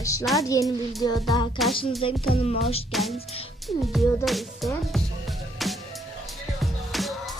arkadaşlar. Yeni bir videoda karşınızdayım. Kanalıma hoş geldiniz. Bu videoda ise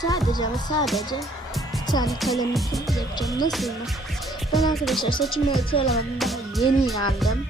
sadece ama sadece bir tane sürpriz yapacağım. Nasıl mı? Ben arkadaşlar saçımı yatıramadım. Daha yeni uyandım.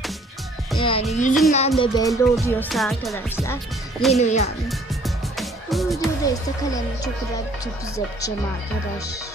Yani yüzümden de belli oluyorsa arkadaşlar yeni uyandım. Bu videoda ise kalemle çok güzel bir sürpriz yapacağım arkadaşlar.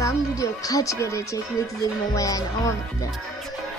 Ben video kaç kere çekmek istedim ama yani olmadı.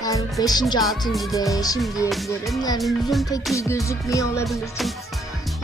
Yani 5. 6. deneyişim diyebilirim. Yani yüzüm pek iyi gözükmüyor olabilir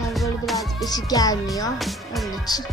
yani böyle biraz ışık gelmiyor. Onun için.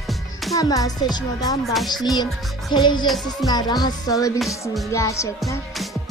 Hemen seçmeden başlayayım. Televizyon sesinden rahatsız olabilirsiniz gerçekten.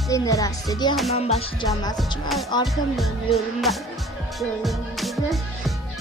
Beni de rahatsız ediyor. Hemen başlayacağım ben seçime. Arkamı dönüyorum ben. Gördüğünüz gibi.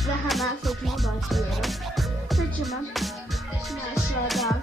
Ve hemen seçime başlıyorum. Seçimim. Şimdi aşağıdan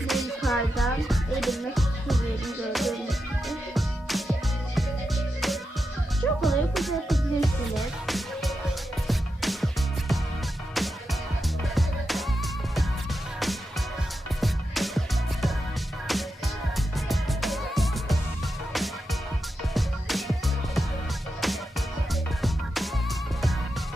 ve yukarıdan elimle tutuyorum gördüğünüz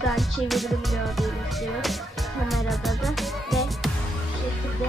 Şuradan çevirdim gördüğünüz gibi kamerada da ve bu şekilde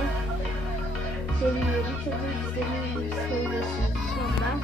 çeviriyorum. Tabii istediğiniz söylüyorsunuz sonra.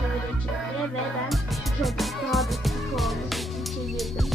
Şöyle çeviriyor ve ben çok daha da sık olmuş için çevirdim.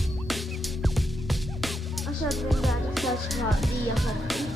Aşağıda birazcık saçma iyi yapamadım.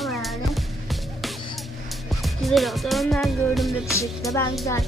Ama yani güzel oldu. Önden görünümlü bir şekilde ben güzel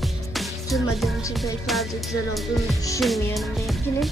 sırmadığım için pek fazla güzel olduğunu düşünmüyorum benimkinin.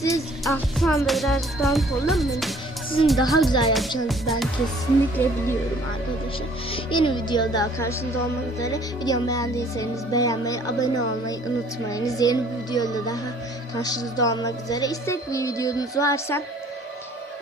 Siz alttan da birazcık daha kullanın. Sizin daha güzel yapacağınızı ben kesinlikle biliyorum arkadaşlar. Yeni videoda karşınızda olmak üzere. Videomu beğendiyseniz beğenmeyi, abone olmayı unutmayınız. Yeni bir videoda daha karşınızda olmak üzere. İstek bir videonuz varsa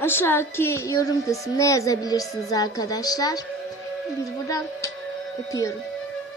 aşağıdaki yorum kısmına yazabilirsiniz arkadaşlar. Şimdi buradan öpüyorum.